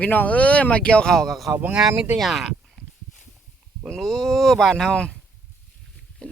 พี่น้องเอ้ยมาเกี่ยวเขาวกับเขาบางงามมิตรหยาเบิ่งดูบ้านเฮา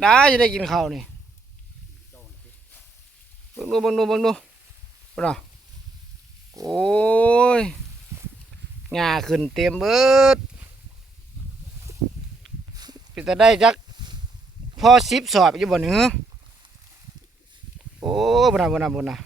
ได้จะได้กินข้าวนี่เบิ่งดูเบิ่งดูเบิ่งดูเบิ่งดูโอ้ยหญ้าขึ้นเต็มเบิดเป็นแต่ได้จักพอสิบสอบอยู่บ่เนื้อโอ้ยบุญนะบุญนะบุญนะ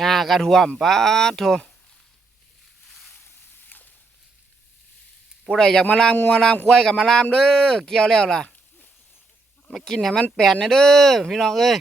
งากระท่วมป้าโทผู้ใดอยากมาลามงัวลามควายกับมาลามเด้อเกี่ยวแล้วล่ะ มากินให้มันแปลนนะเด้อพี่น้องเอ้ย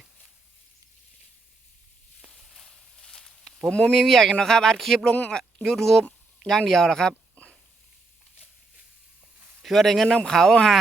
ผมโมมีเวียกหรอครับ อัดคลิปลง YouTube อย่างเดียวล่ะครับเพื่อได้เงินน้ำเขาฮ่า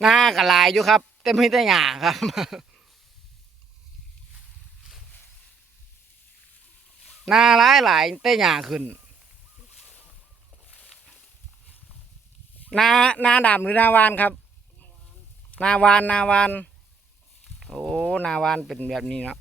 หน้ากระลายอยู่ครับแต่ไม่ได้หยาครับหน้าร้ายหลายแต่หยาขึ้นหน้าหน้าดำหรือหน้าวานครับหน้าวานหน้าวานโอ้หน้าวานเป็นแบบนี้เนาะ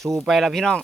สู่ไปละพี่น้อง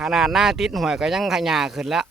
ขนาดหน้าติดหวยก็ยังขยาขึ้นแล้ว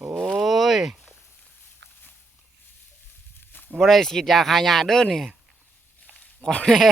โอ้ยบ่ได้ฉียาขายาเด้อนี่ขอแน่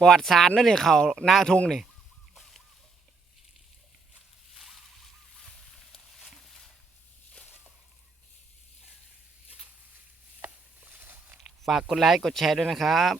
ปลอดสารเด้อนี่เขาหน้าทุ่งนี่ ฝากกดไลค์กดแชร์ด้วยนะครับ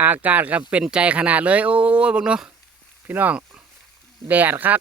อากาศก็เป็นใจขนาดเลย โอ้ยบังเนาะพี่น้อง แดดครับ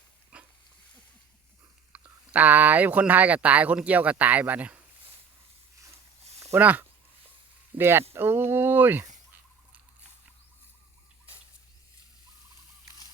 ตายคนไทยก็ตายคนเกี่ยวก็ตายบัดเนี่ยคุณน่ะแดดโอ้ย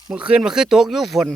มื่อคืนมันคือตกยู่ฝน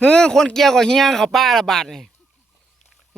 เฮ้ยคนเกี่ยวกับเฮียงเขาป้าระบาดนี่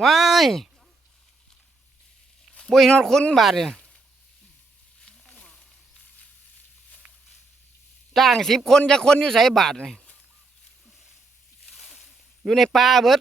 ว้ายบุยนอดคุณบาทนี่จ้างสิบคนจะคนอยู่ใส่บาทนี่อยู่ในป่าเบิด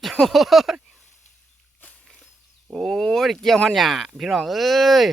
โอ้ยเกี่ยวหันหยาพี่น้องเอ้ย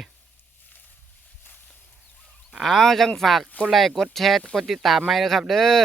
เอาจังฝากกดไลค์กดแชร์กดติดตามไหมนะครับ เด้อ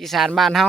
อีสานบ้านเฮา